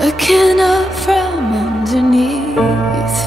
Looking up from underneath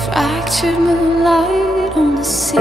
Fractured moonlight on the sea.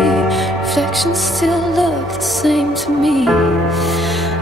Reflections still look the same to me.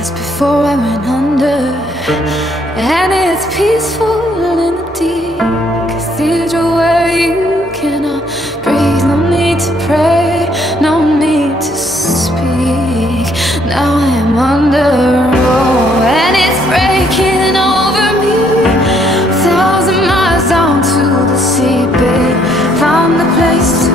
As before I went under And it's peaceful in the deep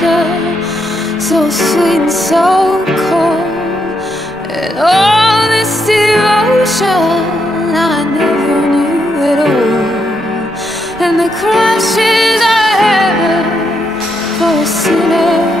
picture So sweet and so cold. And all this devotion I never knew at all. And the crashes I had For a sinner.